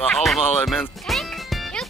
Maar allemaal eh, mensen.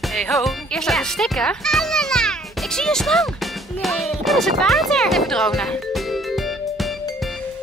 Hey ho, eerst aan de stikken. Allemaal. Ik zie een slang. Nee. Dat is het water. Even dronen.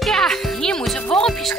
Ja, hier moeten wormpjes. Ik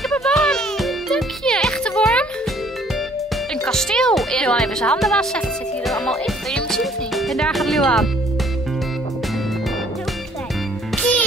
heb een worm. Een tukje. Echte worm. Een kasteel. Luan even zijn handen wassen. Wat zit hier allemaal in? Wil je hem zien of niet? En daar gaat Luan.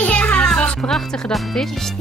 Ja. Dat is prachtig gedacht dit.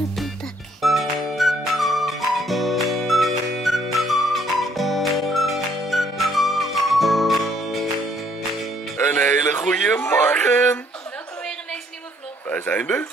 Een hele goede morgen. Welkom weer in deze nieuwe vlog. Wij zijn de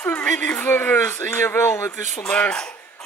familie Florus. En jawel, het is vandaag,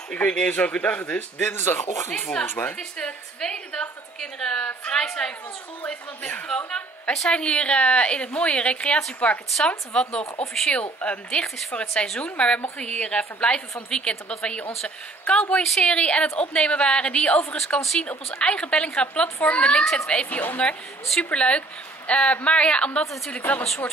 ik weet niet eens welke dag het is. Dinsdagochtend volgens mij. Het is de tweede dag dat de kinderen vrij zijn van school, even want met corona. Wij zijn hier eh, in het mooie recreatiepark Het Zand, wat nog officieel ehm, dicht is voor het seizoen. Maar wij mochten hier eh, verblijven van het weekend, omdat wij hier onze cowboy-serie aan het opnemen waren. Die je overigens kan zien op ons eigen Bellingra platform. De link zetten we even hieronder. Superleuk. Eh, maar ja, omdat we natuurlijk wel een soort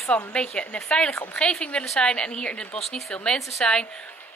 van een beetje een veilige omgeving willen zijn en hier in het bos niet veel mensen zijn,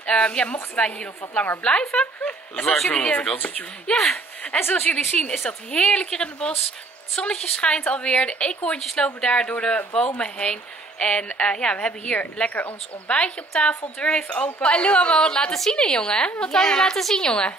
ehm, ja, mochten wij hier nog wat langer blijven. Dat En was zoals gewoon jullie, een eh, vakantietje. ja, en zoals jullie zien is dat heerlijk hier in het bos. Het zonnetje schijnt alweer, de eekhoorntjes lopen daar door de bomen heen. En eh, ja, we hebben hier lekker ons ontbijtje op tafel, deur even open. Oh, en Lua wil wat laten zien, hè, jongen. Wat wil je Ja. laten zien, jongen?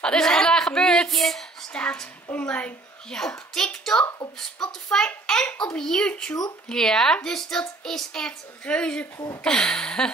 Wat is er vandaag gebeurd? liedje staat online Ja. op TikTok, op Spotify en op YouTube. Ja, Dus dat is echt reuze cool.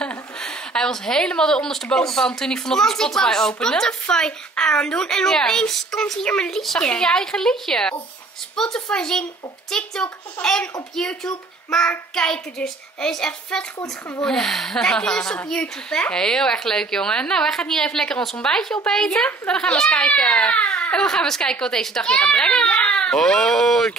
hij was helemaal de ondersteboven van toen hij vanochtend ik Spotify opende. Spotify aandoen en Ja. opeens stond hier mijn liedje. Zag je je eigen liedje? Op Spotify zien, op TikTok en op YouTube. Maar kijken dus. Hij is echt vet goed geworden. Kijk dus op YouTube, hè? Heel erg leuk, jongen. Nou, wij gaan hier even lekker ons ontbijtje opeten. En dan gaan we eens kijken. En dan gaan we eens kijken wat deze dag weer gaat brengen. Oh, ik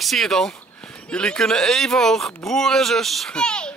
zie het al. Jullie kunnen even hoog, broer en zus. Nee,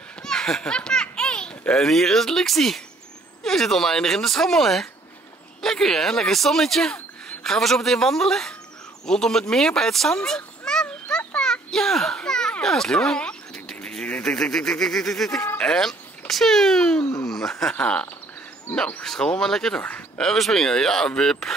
nog maar één. En hier is Lixie. Jij zit oneindig in de schommel, hè? Lekker, hè? Lekker zonnetje. Gaan we zo meteen wandelen? Rondom het meer bij het zand? Ja. Ja, is leuk. En zoom. Nou, schommel maar lekker door. En we springen. Ja, Wip.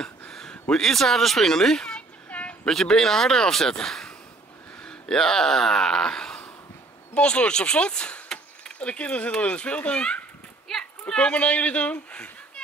Moet iets harder springen nu. Met je benen harder afzetten. Ja. Bosloodjes op slot. En de kinderen zitten al in de speeltuin. Ja, We komen naar jullie toe.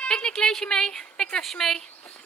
picknickkleedje mee, piktasje mee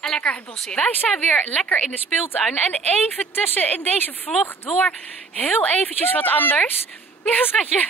lekker het bos in. Wij zijn weer lekker in de speeltuin en even tussen in deze vlog door heel eventjes wat anders. Ja, schatje.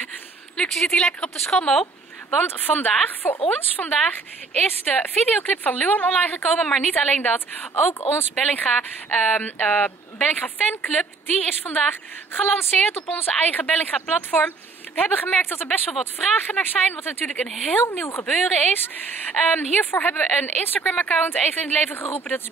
Luxie zit hier lekker op de schommel. Want vandaag, voor ons vandaag, is de videoclip van Luan online gekomen. Maar niet alleen dat, ook ons Bellinga, ehm eh, Bellinga fanclub, die is vandaag gelanceerd op onze eigen Bellinga platform. We hebben gemerkt dat er best wel wat vragen naar zijn, wat natuurlijk een heel nieuw gebeuren is. Ehm, hiervoor hebben we een Instagram account even in het leven geroepen. Dat is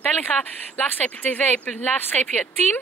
bellinga-tv-team.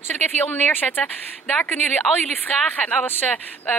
Zul ik even hieronder neerzetten. Daar kunnen jullie al jullie vragen en alles eh,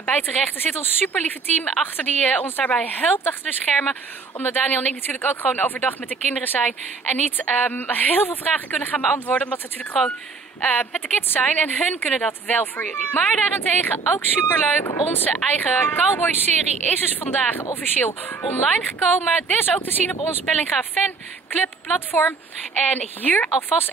bij terecht. Er zit ons super lieve team achter die eh, ons daarbij helpt achter de schermen. Omdat Daniel en ik natuurlijk ook gewoon overdag met de kinderen zijn. En niet ehm, heel veel vragen kunnen gaan beantwoorden. Omdat ze natuurlijk gewoon eh, met de kids zijn. En hun kunnen dat wel voor jullie. Maar daarentegen ook super leuk. Onze eigen Cowboy serie is dus vandaag officieel online gekomen. Dit is ook te zien op ons Bellinga Fan Club platform. En hier alvast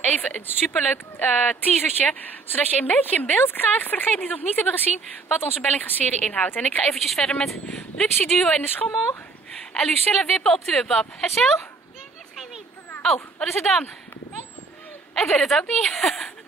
even een superleuk eh teasertje. Zodat je een beetje een beeld krijgt voor degenen die het nog niet hebben gezien. Wat onze Bellinga serie inhoudt. En ik ga eventjes verder met Luxie Duo in de schommel. En Lucilla wippen op de wippap. Hè Sil? Dit is geen winkelman. Oh, wat is het dan? Ik weet het ook niet.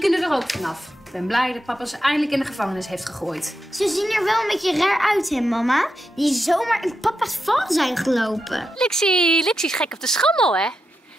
kunnen er ook vanaf. Ik ben blij dat papa ze eindelijk in de gevangenis heeft gegooid. Ze zien er wel een beetje raar uit, hè, mama? Die zomaar in papa's val zijn gelopen. Lixie, Lixie is gek op de schommel, hè?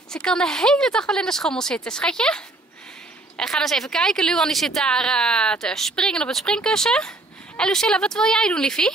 Ze kan de hele dag wel in de schommel zitten, schatje. En ga eens even kijken. Luan die zit daar eh, te springen op het springkussen. En Lucilla, wat wil jij doen, liefie?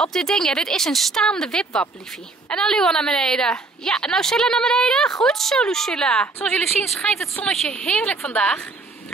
Op dit ding, ja, dit is een staande wipwap, liefie. En dan Luan naar beneden. Ja, nou Silla naar beneden. Goed zo, Lucilla. Zoals jullie zien schijnt het zonnetje heerlijk vandaag.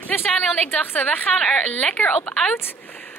Dus Daniel en ik dachten, wij gaan er lekker op uit.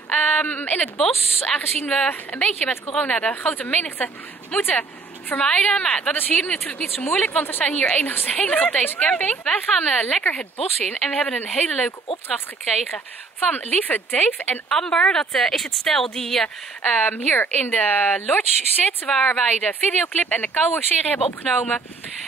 Ehm, in het bos, aangezien we een beetje met corona de grote menigte moeten vermijden. Maar dat is hier natuurlijk niet zo moeilijk, want we zijn hier één als de enige op deze camping. Wij gaan eh, lekker het bos in en we hebben een hele leuke opdracht gekregen van lieve Dave en Amber. Dat eh, is het stel die eh, ehm, hier in de lodge zit, waar wij de videoclip en de cowboy serie hebben opgenomen.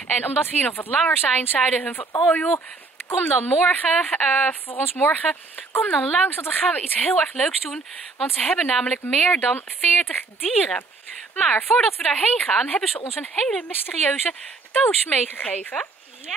En omdat we hier nog wat langer zijn, zeiden hun van, oh joh, kom dan morgen, voor ons morgen, kom dan langs, want dan gaan we iets heel erg leuks doen. Want ze hebben namelijk meer dan 40 dieren. Maar voordat we daarheen gaan, hebben ze ons een hele mysterieuze doos meegegeven.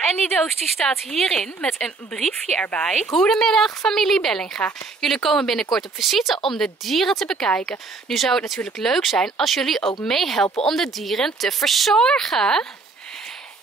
En die doos die staat hierin met een briefje erbij. Goedemiddag familie Bellinga. Jullie komen binnenkort op visite om de dieren te bekijken. Nu zou het natuurlijk leuk zijn als jullie ook meehelpen om de dieren te verzorgen.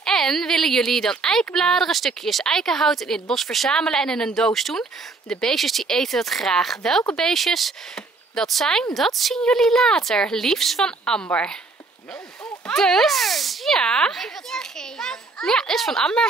En willen jullie dan eikenbladeren, stukjes eikenhout in het bos verzamelen en in een doos doen? De beestjes die eten dat graag. Welke beestjes dat zijn, dat zien jullie later. Liefs van Amber. Nou, Dus, ja. Ja, dit is van Amber.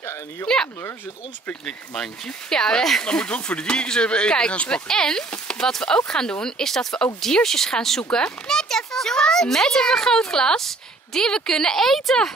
ja, en hieronder zit ons picknickmandje. Ja, Maar we- dan moeten we ook voor de diertjes even eten gaan Kijk, we- spakken. en wat we ook gaan doen, is dat we ook diertjes gaan zoeken Met een vergrootglas. met een vergrootglas die we kunnen eten.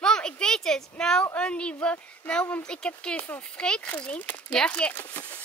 Mam, ik weet het. Nou, een die nou, want ik heb een keer van Freek gezien. Ja? Dat je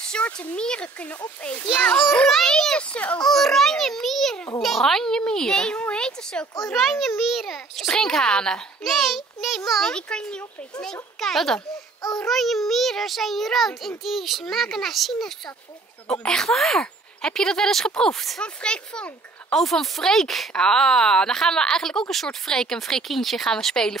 soorten mieren kunnen opeten. Ja, oranje ze ook. Oranje mieren. Oranje Nee, mieren. hoe heet ze ook? Oranje mieren. Sprinkhanen. Nee, nee, mam. Nee, die kan je niet opeten. Nee, kijk. Wat dan? Oranje mieren zijn rood en die smaken naar sinaasappel. Oh, echt waar? Heb je dat wel eens geproefd? Van Freek Vonk. Oh, van Freek. Ah, dan gaan we eigenlijk ook een soort Freek en Freekientje gaan we spelen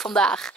vandaag.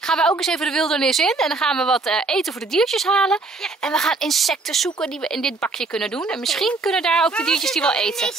Gaan we ook eens even de wildernis in en dan gaan we wat eh, eten voor de diertjes halen. En we gaan insecten zoeken die we in dit bakje kunnen doen. En misschien kunnen daar ook de diertjes die wel eten.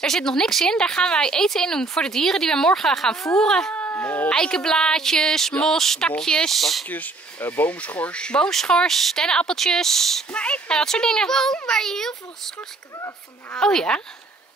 Er zit nog niks in. Daar gaan wij eten in doen voor de dieren die we morgen gaan voeren. Mol, Eikenblaadjes, mos, takjes, takjes, eh, boomschors. boomschors, dennenappeltjes. Maar ik Ja, dat soort dingen. boom waar je heel veel schors kan af van halen. Oh ja.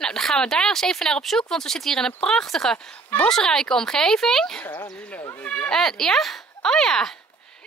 Nou, dan gaan we daar eens even naar op zoek, want we zitten hier in een prachtige bosrijke omgeving. Ja, nu nou, weet je. En ja? Oh ja.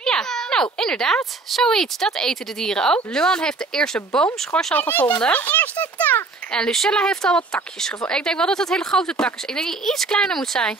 Ja, nou inderdaad. Zoiets. Dat eten de dieren ook. Luan heeft de eerste boomschors al gevonden. Eerste tak. En Lucella heeft al wat takjes gevonden. Ik denk wel dat het hele grote tak is. Ik denk dat die iets kleiner moet zijn.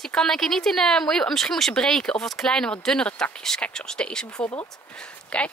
Die kan denk ik niet in je- Misschien moet je breken. Of wat kleine, wat dunnere takjes. Kijk, zoals deze bijvoorbeeld. Kijk.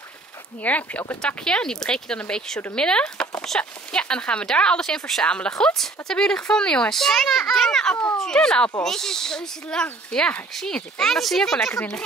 Hier heb je ook een takje. Die breek je dan een beetje zo door midden. Zo. Ja, en dan gaan we daar alles in verzamelen. Goed? Wat hebben jullie gevonden, jongens? Dennenappeltjes. Dennenappels. Deze is lang. Ja, ik zie het. Ik denk dat ze die ook wel lekker vinden.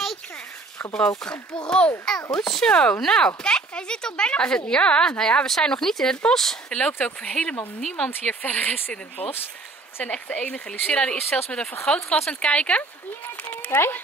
Gebroken. Bro. Goed zo. Nou. Kijk, hij zit al bijna Hij zit, ja, nou ja, we zijn nog niet in het bos. Er loopt ook helemaal niemand hier verder is in het bos. Zijn echt de enige. Lucilla die is zelfs met een vergrootglas aan het kijken. Kijk.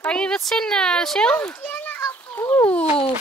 Kan je wat zien, eh Sil? Oeh.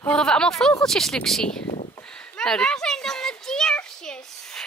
Horen we allemaal vogeltjes, Luxie? Maar Nou, waar zijn dan de diertjes?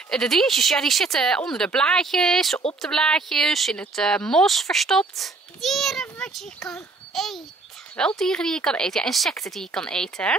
Eh, De diertjes, ja, die zitten onder de blaadjes, op de blaadjes, in het eh, mos verstopt. Dieren wat je kan eten. Wel dieren die je kan eten. Ja, insecten die je kan eten, hè?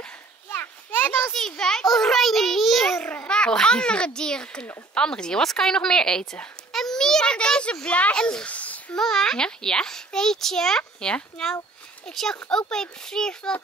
Net als die wij oranje mieren. Maar Oranje. andere dieren kunnen op. Andere dieren. Wat kan je nog meer eten? En mieren deze blaadjes. Mama, Ja? Ja? weet je? Ja? Nou, ik zag ook bij Freek van,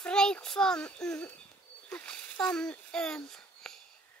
Freek van, mm, van ehm,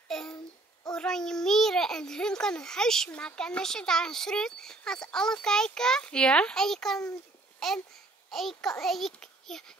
ehm, oranje mieren en hun kan een huisje maken. En als je daar een schreeuwt, gaat alle kijken Ja? en je kan en, en je kan en je,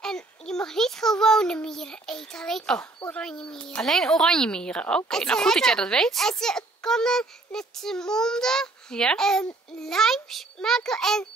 en je mag niet gewone mieren eten, alleen Oh. oranje mieren. Alleen oranje mieren. Oké, nou goed dat jij dat weet. En ze kunnen met de monden Ja? um, lijms maken en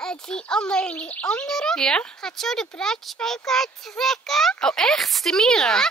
eh, die andere en die andere Ja? gaat zo de blaadjes bij elkaar trekken. Oh, echt? De mieren?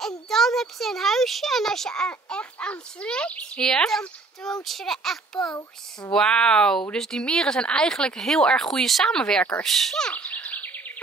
En dan heb ze een huisje en als je aan- echt aan schrikt, Ja? dan wordt ze er echt boos. Wauw, dus die mieren zijn eigenlijk heel erg goede samenwerkers. Ja,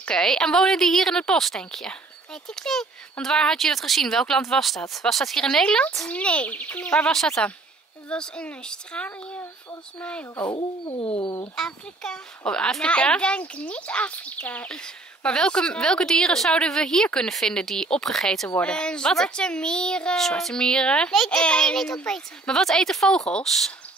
Oké, en wonen die hier in het bos, denk je? weet ik niet. Want waar had je dat gezien? Welk land was dat? Was dat hier in Nederland? Nee, nee. Waar was dat dan? Het was in Australië volgens mij of Oh, Afrika. of Nou, Afrika? ik denk niet Afrika. Iets Maar welke, welke dieren zouden we hier kunnen vinden die opgegeten worden? En wat? zwarte mieren. Zwarte mieren. Nee, dat kan je niet opeten. Maar wat eten vogels?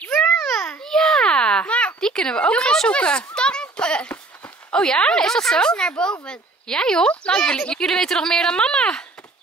Wormen. Ja, Maar die kunnen we ook gaan zoeken. stampen. Oh ja, is Dan dat zo? ze naar boven. Ja joh? Nou, Ja, jullie, dat- jullie weten nog meer dan mama.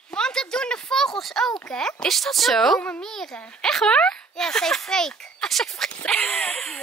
Want dat doen de vogels ook, hè? Is dat Zo zo? komen mieren. Echt waar? Ja, zei Freek. Hij zegt Freek.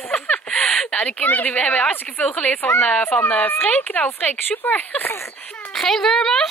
nou, die kinderen die hebben hartstikke veel geleerd van, eh van eh, Freek. Nou, Freek, super. Geen wurmen?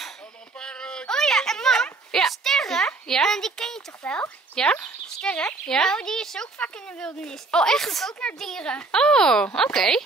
Oh ja, en mam, Ja. sterren, Ja? en die ken je toch wel? Ja? Sterren? Ja? Nou, die is ook vaak in de wildernis. Oh, Die echt? ook naar dieren. Oh, oké.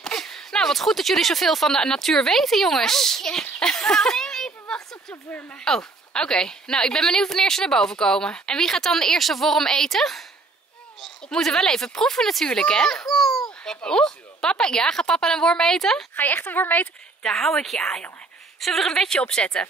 Nou, wat goed dat jullie zoveel van de natuur weten, jongens. Ja. Maar alleen even wachten op de wormen. Oh, oké. Nou, ik ben benieuwd wanneer ze naar boven komen. En wie gaat dan de eerste worm eten? We moeten wel even proeven natuurlijk, hè? Oeh, papa, ja, gaat papa een worm eten? Ga je echt een worm eten? Daar hou ik je aan, jongen. Zullen we er een wetje op zetten?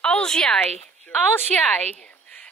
Als jij, als jij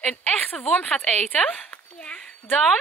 een echte worm gaat eten, Ja. dan,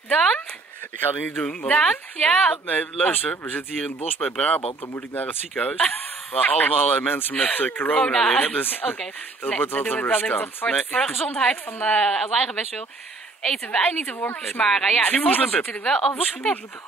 dan, Ik ga het niet doen. Want Daan? Ja. Nee, luister. We zitten hier in het bos bij Brabant. Dan moet ik naar het ziekenhuis. waar allemaal eh, mensen met eh, corona Corona. liggen. Dus Oké, dat Nee, wordt dan wat het toch voor, Nee. voor de gezondheid van uh, als eigen best wil. Eten wij niet de wormpjes, maar uh, ja, de vogels natuurlijk wel. Oh, Misschien moeslimpip.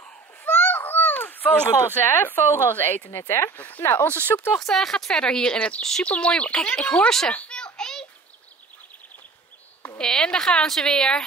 Vogels! Hè? Vogels eten het, hè? Nou, onze zoektocht eh, gaat verder hier in het supermooie... Kijk, ik hoor ze. En daar gaan ze weer.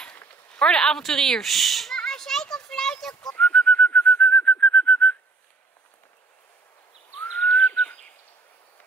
Voor de avonturiers. Maar als jij kan fluiten, kom...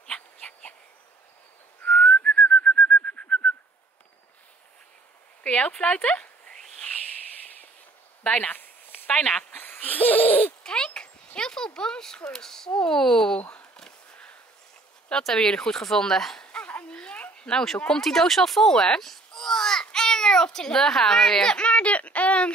Ja, ja, ja. Kun jij ook fluiten? Bijna. Bijna. Kijk, veel boomschors. Oeh. Dat hebben jullie goed gevonden. Ah, en hier? Nou, zo komt die doos wel vol, hè? Oh, en weer op de Daar gaan we maar weer. De, maar de ehm,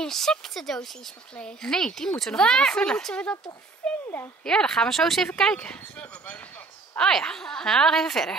insectendoos is nog leeg. Nee, die moeten we nog even Waar vullen. moeten we dat toch vinden? Ja, dan gaan we zo eens even kijken. Ah ja, nou even verder.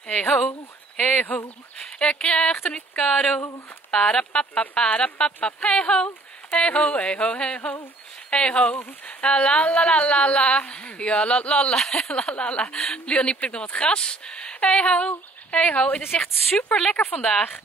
Hey ho, hey ho, je krijgt een cadeau. Padapapapapapap. Hey ho, hey ho, hey ho, hey ho. Hey ho, la la la la la. Ja la la la la la. Leonie plukt nog wat gras. Hey ho, hey ho. Het is echt super lekker vandaag.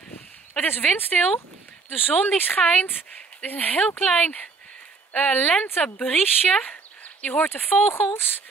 Het is windstil. De zon die schijnt. Het is een heel klein eh lentebriesje. Je hoort de vogels.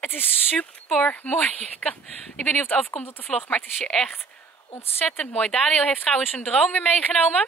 Het is super mooi. Ik, kan, ik weet niet of het overkomt op de vlog, maar het is hier echt ontzettend mooi. Daniel heeft trouwens een drone weer meegenomen.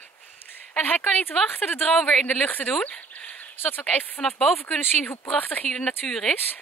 En hij kan niet wachten de drone weer in de lucht te doen. Zodat we ook even vanaf boven kunnen zien hoe prachtig hier de natuur is.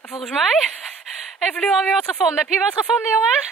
En volgens mij heeft Luan weer wat gevonden. Heb je wat gevonden, jongen?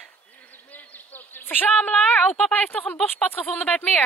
Verzamelaar. Oh, papa heeft nog een bospad gevonden bij het meer.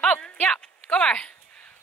Oh, ja. Kom maar.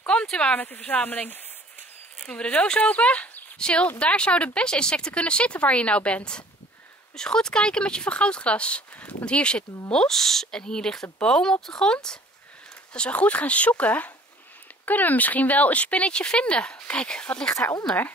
Komt u maar met die verzameling. Doen we de doos open. Sil, daar zouden best insecten kunnen zitten waar je nou bent. Dus goed kijken met je vergrootglas. Want hier zit mos en hier ligt een boom op de grond. Dus als we goed gaan zoeken, kunnen we misschien wel een spinnetje vinden. Kijk, wat ligt daaronder?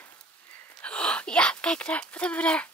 Oh, ja, kijk daar. Wat hebben we daar?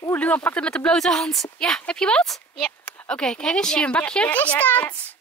Oeh, Luan pakt het met de blote hand. Ja, heb je wat? Ja. Oké, kijk eens, hier een bakje. Wat is dat?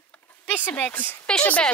Pissebed. Pissebed.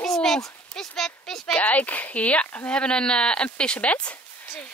Pissebed. Pissebed. Pissebed. Kijk, ja, we hebben een, eh, een pissebed.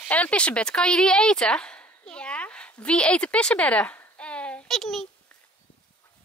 En een pissebed, kan je die eten? Ja. Wie eet de pissebedden? Eh, ik niet.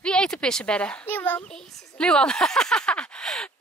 Wie eet de pissebedden? Jawel. Luan.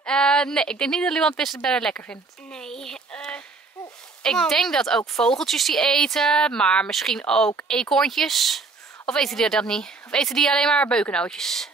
Eh, nee, ik denk niet dat Luan pissebedden lekker vindt. Nee. eh, Ik denk dat ook vogeltjes die eten, maar misschien ook eekhoorntjes. Of eten die dat niet? Of eten die alleen maar beukennootjes?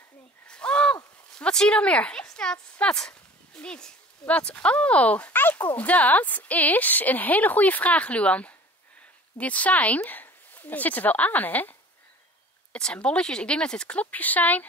Oh, Wat zie je nog meer? wat is dat? Wat? Dit. Wat? Oh, Eikel. dat is een hele goede vraag, Luan. Dit zijn, dat zit er wel aan, hè? Het zijn bolletjes. Ik denk dat dit knopjes zijn.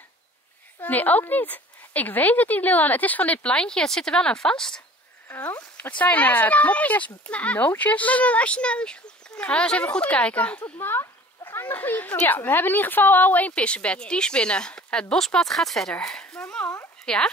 Nee, ook niet. Ik weet het niet, Luan. Het is van dit plantje. Het zit er wel aan vast. Oh. Het zijn eh, nou knopjes, nootjes. Maar als je nou eens goed kijkt. Gaan we eens even goed kijken. We gaan de goede kant Ja, op. we hebben in ieder geval al één pissebed. Die is binnen. Het bospad gaat verder. Maar mam, Ja?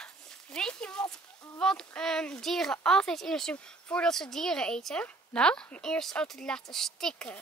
weet je wat, wat ehm, dieren altijd eerst doen voordat ze dieren eten? Nou? Eerst altijd laten stikken.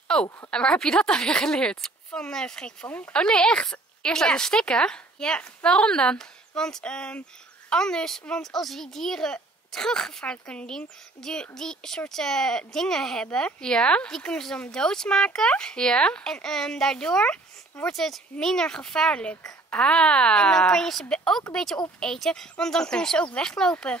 Oh, en waar heb je dat dan weer geleerd? Van eh Freek Vonk. Oh nee, echt? Eerst Ja. laten stikken? Ja, Waarom dan? want ehm, anders, want als die dieren terug gevaarlijk kunnen doen. Die, die soort eh, dingen hebben. Ja, Die kunnen ze dan doodmaken. ja. En ehm, daardoor wordt het minder gevaarlijk. En dan Ah. kan je ze ook een beetje opeten, want dan kunnen ze ook weglopen.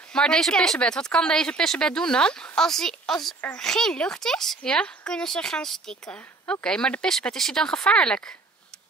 Maar deze kijk, pissebed, wat kan deze pissebed doen dan? Als, die, als er geen lucht is, Ja? kunnen ze gaan stikken. Oké, maar de pissebed, is die dan gevaarlijk?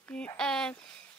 Eh,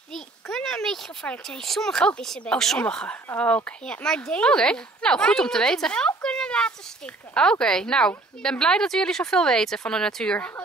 die kunnen een beetje gevaarlijk zijn. Sommige pissebedden. Oh, hè? sommige. Oh, Oké. Ja, maar deze. Oké, nou Maar goed om te weten. wel kunnen laten stikken. Oké, nou, ik ben blij dat jullie zoveel weten van de natuur. Oh.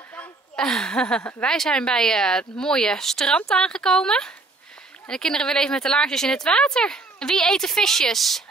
Wij zijn bij eh, het mooie strand aangekomen. En de kinderen willen even met de laarsjes in het water. En wie eet de visjes?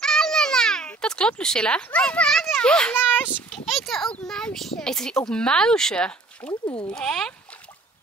Adelaar. Dat klopt, Lucilla. Adelaars eten ook muizen. Eten die ook muizen? Oeh, Hè?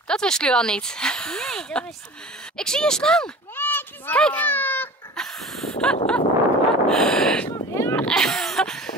dat wisten jullie al niet. Nee, dat is Ik zie een slang. Kijk.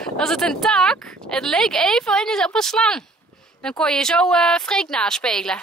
Was het een tak? Het leek even op een slang. Dan kon je zo freek naspelen.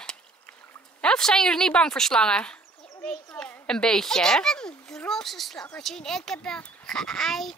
Ja, of zijn jullie niet bang voor slangen? Een beetje, hè? Ik heb een roze en ik heb hem.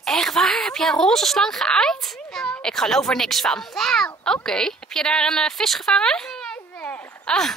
Echt waar? Heb jij een roze slang geaaid? Ik geloof er niks van. Wel. Oké. Heb je daar een eh, vis gevangen? Ah,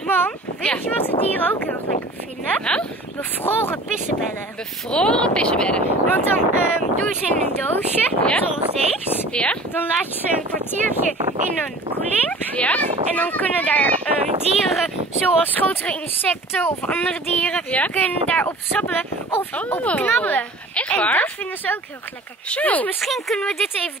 Mam, weet Ja. je wat de dieren ook heel erg lekker vinden? nou? Bevroren pissebedden. Bevroren pissebedden. Want dan ehm, doe je ze in een doosje, Ja. zoals deze. Ja? Dan laat je ze een kwartiertje in een koeling. Ja? En dan kunnen daar ehm, dieren, zoals grotere insecten of andere dieren, Ja. kunnen daarop sabbelen of Oh, op knabbelen. echt en waar? dat vinden ze ook heel erg lekker. Zo. Dus misschien kunnen we dit even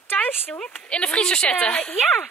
thuis doen. In de vriezer eh, zetten. ja,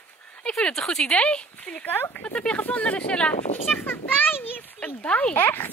Ik vind het een goed idee. vind ik ook. Wat heb je gevonden, Lucilla? Ik zag een bij hier Een bij. Echt?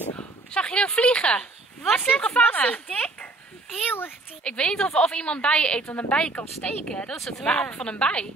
Zag je hem vliegen? Was hem het gevangen? Was hij dik? Heel erg dik. Ik weet niet of, of iemand bijen eet, want een bij kan steken. Dat is het Ja. wapen van een bij.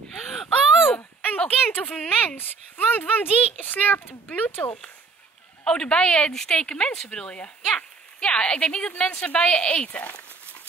Oh, een Oh. kind of een mens. Want, want die slurpt bloed op. Oh, de bijen die steken mensen bedoel je? Ja. Ja, ik denk niet dat mensen bijen eten.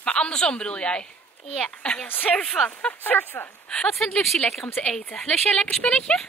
Maar andersom bedoel jij? Ja, ja, soort van. soort van. Wat vindt Lucie lekker om te eten? Lust jij een lekker spinnetje?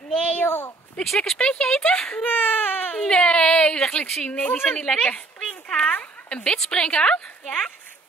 Nee joh. Lucie lekker spinnetje eten? Nee. Nee, zegt Lucie. Nee, die zijn niet lekker. Springhaan. Een bit springhaan? Ja?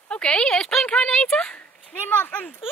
Oké, eh, springhaan eten? Nee man, een bit.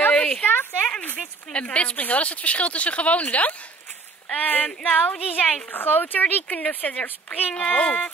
Dat Nee. bestaat hè, een bitspringhaan. Een bit springhaan, wat is het verschil tussen gewone dan? Ehm, nou, die zijn groter, die kunnen verder springen. Oh.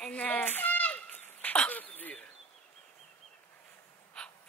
En eh,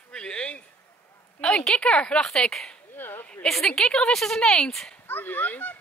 Familie 1. Oh, een kikker, dacht ik. Is het een kikker of is het een eend? Familie 1.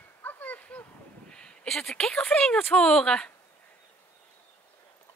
Is het een kikker of een eend dat we horen?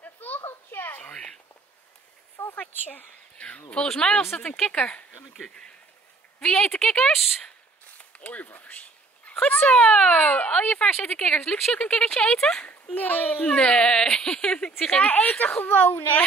een vogeltje. Hoi. Vogeltje. Volgens mij was dat een kikker. En een kikker. Wie eet de kikkers? Ooievaars. Goed zo! Ooievaars eten kikkers. Lucie ook een kikkertje eten? Nee. Nee. ik zie geen... Wij eten gewoon hè.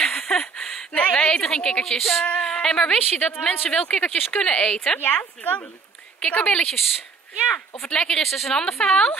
Nee, wij eten eten geen kikkertjes. onze- Hey, maar wist je dat mensen wel kikkertjes kunnen eten? Ja, kan. Kikkerbilletjes. Ja. Of het lekker is, is een ander verhaal.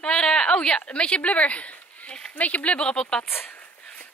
Maar, eh, oh ja, een beetje blubber. Een beetje blubber op het pad.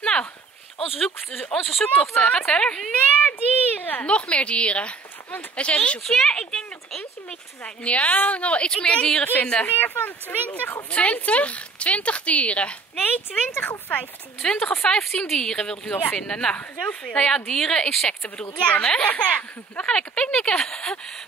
Nou, onze, zoek, onze zoektocht gaat verder. Meer dieren. Nog meer dieren. Want Wij zijn eentje, zoeken. ik denk dat eentje een beetje te weinig is. Ja, nog wel iets Ik meer dieren iets vinden. meer van 20 of 15. 20? 20 dieren. Nee, 20 of 15. 20 of 15 dieren wilt u al Ja. vinden. Nou, Zoveel. nou ja, dieren, insecten bedoelt u Ja. dan, hè? We gaan lekker picknicken.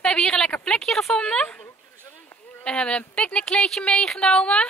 We hebben hier een lekker plekje gevonden. We hebben een picknickkleedje meegenomen.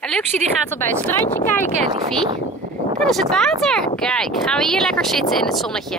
En Luxie die gaat al bij het strandje kijken, liefie. Dat is het water. Kijk, gaan we hier lekker zitten in het zonnetje.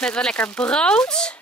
Met wel lekker brood.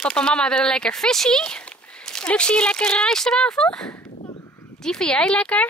Papa en mama hebben een lekker visie. Luxie, lekker rijstwafel. Die vind jij lekker.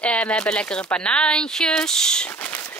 En we hebben lekkere banaantjes.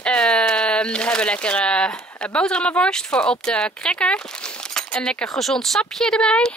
Ehm, we hebben lekkere uh, boterhammenworst voor op de cracker. Een lekker gezond sapje erbij.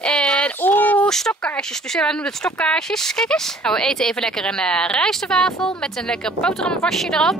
En oeh, stokkaarsjes. Lucilla noemt het stokkaarsjes. Kijk eens. Nou, we eten even lekker een uh, rijstwafel met een lekker boterhammenworstje erop.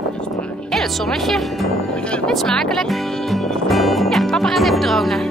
En het zonnetje. Het smakelijk. Ja, papa gaat even dronen.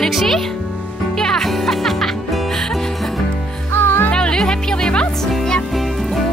Luxie? Ja. Ah, Nou, Lu, heb je alweer wat? ja.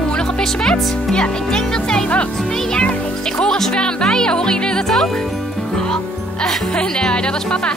Oeh, nog een pissebed? ja, ik denk dat hij Oh. twee jaar is. Ik hoor een zwerm bijen, horen jullie dat ook? nee, dat is papa.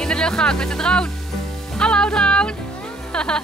In de lucht hangt met de drone. Hallo drone.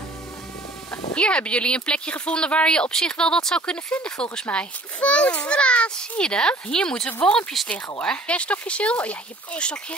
Hier hebben jullie een plekje gevonden waar je op zich wel wat zou kunnen vinden volgens mij. Voetfraas. Zie je dat? Hier moeten wormpjes liggen hoor. Jij een stokje, Sil? Oh ja, hier heb ik ook een stokje.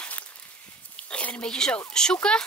Even een beetje zo zoeken.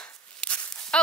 Oh.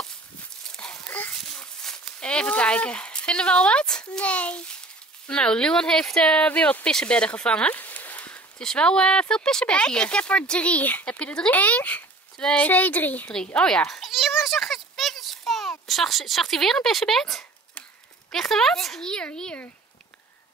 Even kijken. Vinden we al wat? Nee. Nou, Luan heeft eh, weer wat pissenbedden gevangen. Het is wel eh, veel pissenbed Kijk, hier. ik heb er drie. Heb je er drie? Eén, Twee, twee, drie. drie. Oh ja. Iemand zag het spittenspet. Zag, zag hij weer een pissenbed? Ligt er wat? Hier, hier. En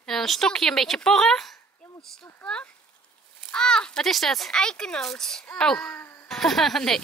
dan een stokje een beetje porren. Je moet stoppen. Ah, Wat is dat? eikenoot. Oh. nee. Nee,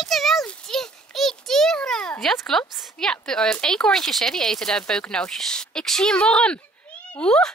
eten wel di- die dieren. Ja, dat klopt. Ja, eh, eekhoorntjes hè, die eten de beukennootjes. Ik zie een worm. Oeh,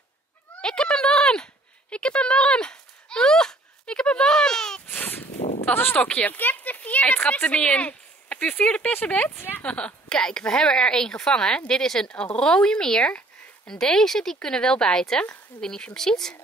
ik heb een worm. Ik heb een worm. Oeh, ik heb een worm. Het was een stokje. Ik heb de vierde Hij trapt er niet in. Heb je een vierde pissenbed? Kijk, we hebben er één gevangen. Dit is een rode mier. En deze, die kunnen wel bijten. Ik weet niet of je hem ziet.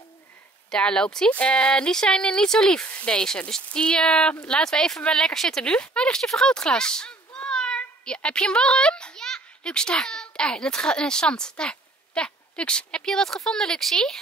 Daar loopt hij. En die zijn eh, niet zo lief, deze. Dus die eh, laten we even maar lekker zitten nu. Waar ligt je vergrootglas? Een worm. Ja, heb je een worm? Ja. Lux, daar. Daar, in het, in het zand. Daar. Daar. Lux, heb je wat gevonden, Luxie?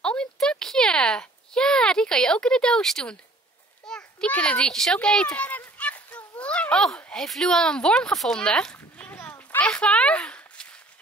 Oh, een takje. Ja, die kan je ook in de doos doen. ja. Die kunnen de diertjes ook eten. Maar een echte worm. Oh, heeft Luan een worm gevonden? Echt waar?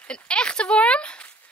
Een echte worm?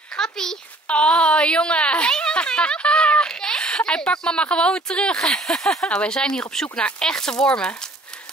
Grappie. Oh, jongen. Hij pakt mama gewoon terug. nou, wij zijn hier op zoek naar echte wormen.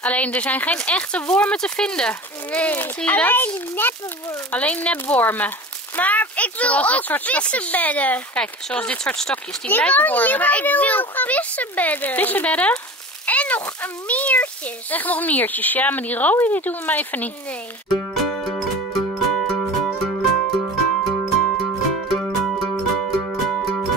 Alleen er zijn geen echte wormen te vinden. Nee. Zie je dat? Alleen neppe worm. Alleen nepwormen. Maar ik wil Zoals ook pissenbedden. Kijk, zoals dit soort stokjes. Die lijken wormen. Maar ik wil pissenbedden. Pissenbedden? En nog miertjes. Echt nog miertjes. Ja, maar die rode die doen we maar even niet. Nee.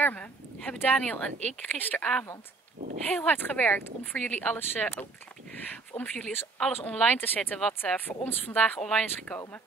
Schermen hebben Daniel en ik gisteravond heel hard gewerkt om voor jullie alles, eh, oh, om voor jullie alles online te zetten wat eh, voor ons vandaag online is gekomen.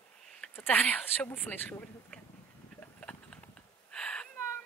Dat Daniel er zo moe van is geworden.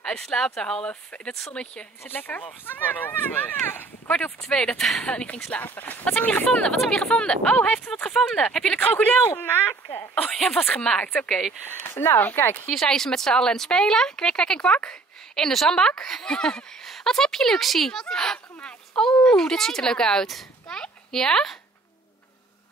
Hij slaapt daar half in het zonnetje. Is het lekker? kwart over twee. Kwart over twee dat hij ging slapen. Wat heb je gevonden? Wat heb je gevonden? Oh, hij heeft wat gevonden. Heb je een krokodil? Maken. Oh, je hebt wat gemaakt. Oké. Nou, kijk. Hier zijn ze met z'n allen aan het spelen. Kwik, kwek en kwak. In de zandbak. wat heb je, Luxie? Wat ik heb gemaakt. Oh, dit ziet er leuk uit. Kijk. Ja?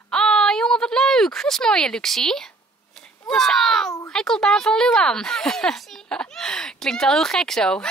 Oh, jongen, wat leuk. Dat is mooi, hè, Luxie. Wow. Eikelbaan van Luan. Klinkt wel heel gek zo.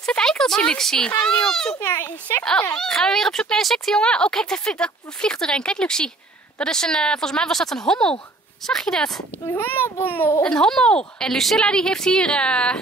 Is het eikeltje, Luxie? We gaan weer op zoek naar insecten. Oh, gaan we weer op zoek naar insecten, jongen? Oh, kijk, daar vliegt er een. Kijk, Luxie. Dat is een, eh, volgens mij was dat een hommel. Zag je dat? Een hommelbommel. Een hommel. En Lucilla die heeft hier eh,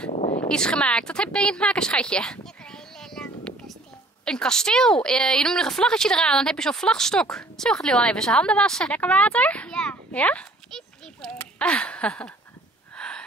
iets gemaakt. Wat heb je aan het maken, schatje? Ik heb een hele lang kasteel. Een kasteel. Eh, je noemt er een vlaggetje eraan. Dan heb je zo'n vlagstok. Zo gaat Leeuw even zijn handen wassen. Lekker water. Ja, Ja? iets dieper.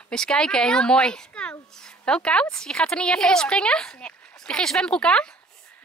Eens kijken, hè, hoe mooi. Het is koud. Wel koud? Je gaat er niet even Heel in springen? Nee. Heb je geen zwembroek aan?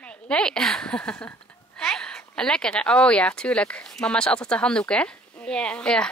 Nee. Nee. Kijk. Lekker, hè? Oh ja, tuurlijk. Mama is altijd de handdoek, hè? Ja. Ja.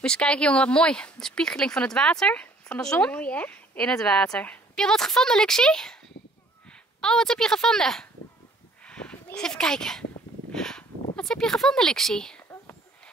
Moet eens kijken, jongen, wat mooi. De spiegeling van het water, van de zon. Mooi hè? In het water. Heb je wat gevonden, Luxie? Oh, wat heb je gevonden? Eens even kijken. Wat heb je gevonden, Luxie?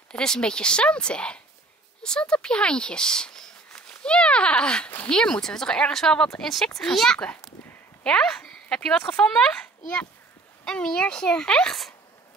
Dat is een beetje zand, hè? Zand op je handjes. Ja, hier moeten we toch ergens wel wat insecten gaan Ja. zoeken. Ja? Heb je wat gevonden? Ja. Een miertje. Echt?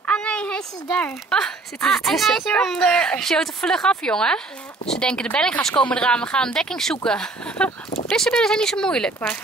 Ah nee, hij is dus daar. Ah, zit er Ah, en hij is eronder. Showt er vlug af, jongen. Ze denken de bellinga's komen eraan, we gaan dekking zoeken. Tussenbillen zijn niet zo moeilijk, maar...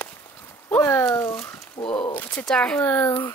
Wow. Wow, wat zit daar? Wow.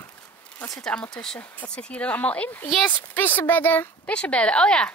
Wat zit er allemaal tussen? Wat zit hier dan allemaal in? Yes, pissenbedden. Pissenbedden, oh ja.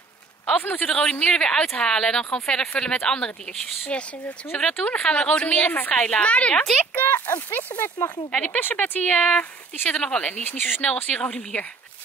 Of we moeten de rode mier er weer uithalen en dan gewoon verder vullen met andere diertjes. Yes, zullen we dat doen? Zullen we dat doen? Dan gaan we de rode mier even vrij laten. Maar de ja? dikke, een pissenbed mag niet ja, die pissenbed die, eh, die zit er nog wel in. Die is niet zo snel als die rode mier.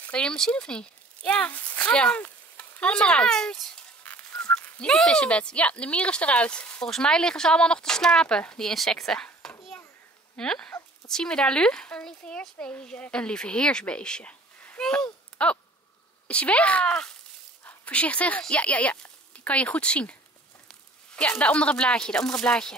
Kan je hem zien of niet? Ja, ga Ja. dan. Ga er maar uit. Niet het vissenbed. Ja, de mier is eruit. Volgens mij liggen ze allemaal nog te slapen, die insecten. Ja, Hm? Wat zien we daar, Lu? een lieve heersbeestje. Een lieve heersbeestje. Nee. Oh, is hij weg? Ah, Voorzichtig. Ja, ja, ja. Die kan je goed zien. Ja, dat andere blaadje, dat andere blaadje.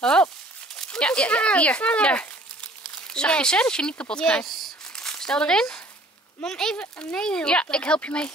Oh. Ja, ja, ja. Hier, daar. Zachtjes, hè, dat je niet kapot krijgt. Stel erin. Mam, even meehelpen. Ja, ik help je mee.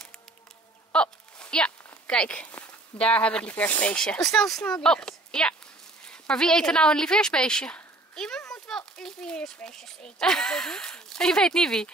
Oh, ja. Kijk. Daar hebben we het lieveheersbeestje. Stel snel Oh, dicht. ja. Maar wie eet er nou een lieveheersbeestje? Iemand moet wel lieve heersbeestjes eten. Ik weet niet wie. Je weet niet wie.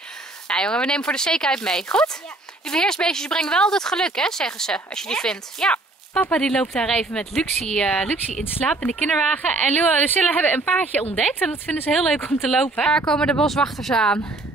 Nou jongen, we nemen voor de zekerheid mee. Goed? Ja. Die beheersbeestjes brengen wel altijd geluk, hè, zeggen ze. Als je die vindt. Ja. Papa die loopt daar even met Luxie, eh, Luxie in slaap in de kinderwagen. En Lua en Lucilla hebben een paardje ontdekt. En dat vinden ze heel leuk om te lopen. Daar komen de boswachters aan.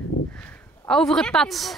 Over het pad.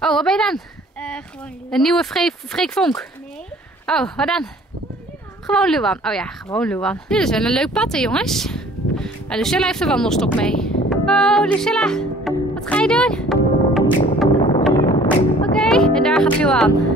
Oh, wat ben je dan? Eh, gewoon Luan. Een nieuwe Freek, Freek Vonk. Nee. Oh, wat dan? Gewoon Luan. Oh ja, gewoon Luan. Dit is wel een leuk pad, hè, jongens. En Lucilla heeft de wandelstok mee. Oh, Lucilla. Wat ga je doen? Oké. En daar gaat Luan.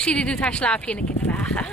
Luxie die doet haar slaapje in de kinderwagen.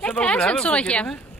Lekker de hè, zo'n zonnetje.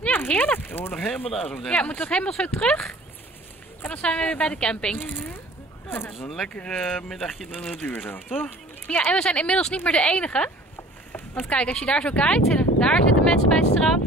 Ja, heerlijk. We worden nog helemaal daar zo Ja, we moeten nog helemaal zo terug. En dan zijn we weer bij de camping. Dat is een lekker eh, middagje in de natuur zo, toch? Ja, en we zijn inmiddels niet meer de enige. Want kijk, als je daar zo kijkt, en daar zitten mensen bij het strand.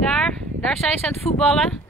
Daar, daar zijn ze aan het voetballen.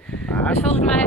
Dus volgens mij,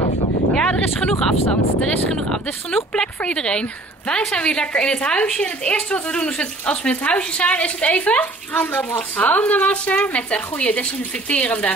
ja, er is genoeg afstand. Er is genoeg af. Er is genoeg plek voor iedereen. Wij zijn weer lekker in het huisje. En het eerste wat we doen is het, als we in het huisje zijn, is het even Handen wassen. handen wassen met een goede desinfecterende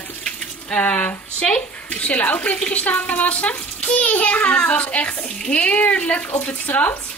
eh zeep. Lucilla ook eventjes de handen wassen. En het was echt heerlijk op het strand.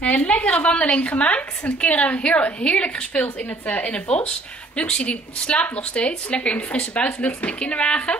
Een lekkere wandeling gemaakt. En de kinderen hebben heel, heerlijk gespeeld in het, eh, in het bos. Luxie die slaapt nog steeds. Lekker in de frisse buitenlucht in de kinderwagen.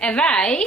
En wij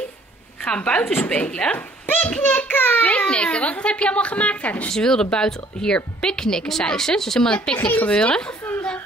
gaan buiten spelen. Picknicken! Picknicken. Want wat heb je allemaal gemaakt daar? Dus ze wilden buiten hier picknicken, zei ze. Dus helemaal een picknick gebeuren.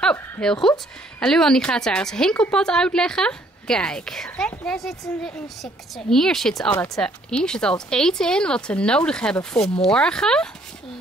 Oh, heel goed. En Luan die gaat daar het hinkelpad uitleggen. Kijk, Kijk, daar zitten de insecten. hier zit, al het, eh, hier zit al het eten in wat we nodig hebben voor morgen.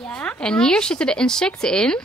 Ja. En hier zitten de insecten in.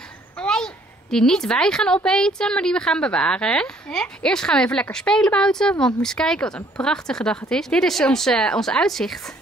Die niet wij gaan opeten, maar die we gaan bewaren. Hè? Eerst gaan we even lekker spelen buiten. Want moet eens kijken wat een prachtige dag het is. Dit is ons, eh, ons uitzicht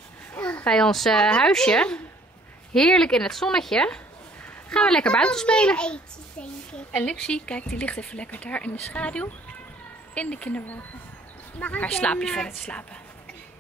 bij ons eh, huisje. Heerlijk in het zonnetje. Gaan we lekker buiten spelen. Eten, denk ik. En Luxie, kijk, die ligt even lekker daar in de schaduw. In de kinderwagen. Haar slaapje een, verder te slapen.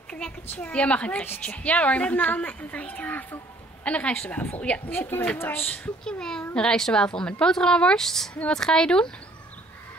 eh? Jij mag een crackertje. Ja hoor, je mag een crackertje. mama en. En een rijstwafel. Ja, die zit nog in de tas. Dankjewel. Een rijstwafel met boterhamworst. En wat ga je doen?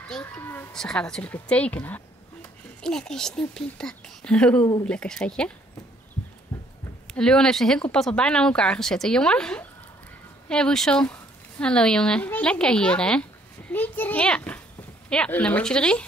Tekenen. Ze gaat natuurlijk weer tekenen. Lekker snoepie pakken. Oeh, lekker schatje. Leon heeft zijn hinkelpad al bijna aan elkaar gezet, hè jongen? Hé Woesel. Hallo jongen. Lekker hier hè? Erin. Ja. Ja, nummertje drie.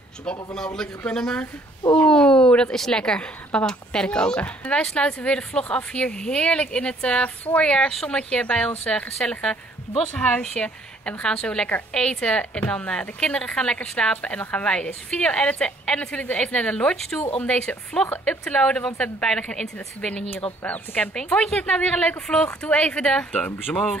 Zal papa vanavond lekkere pennen maken? Oeh, dat is lekker. Papa, verder koken. En wij sluiten weer de vlog af hier heerlijk in het uh, voorjaar zonnetje bij ons uh, gezellige boshuisje. En we gaan zo lekker eten. En dan uh, de kinderen gaan lekker slapen. En dan gaan wij dus video editen. En natuurlijk even naar de lodge toe om deze vlog up te loaden. Want we hebben bijna geen internetverbinding hier op, uh, op de camping. Vond je het nou weer een leuke vlog? Doe even de duimpjes omhoog.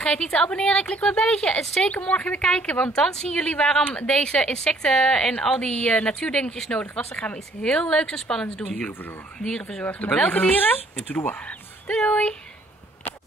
Vergeet niet te abonneren. Klik op het belletje. En zeker morgen weer kijken. Want dan zien jullie waarom deze insecten en al die uh, natuurdingetjes nodig was. Dan gaan we iets heel leuks en spannends doen. Dieren verzorgen. Dieren verzorgen. Maar welke dieren? Into the wild. Doei doei.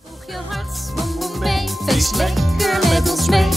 Volg je hart, boem boem mee. Feest lekker met ons mee.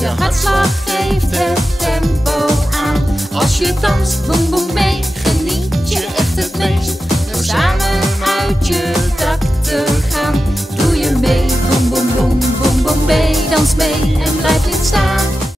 Je hartslag geeft het tempo aan. Als je danst, boem boem mee. Geniet je echt het meest. Door samen uit je dak te gaan. Doe je mee, boem boem boem boem boem mee. Dans mee en blijf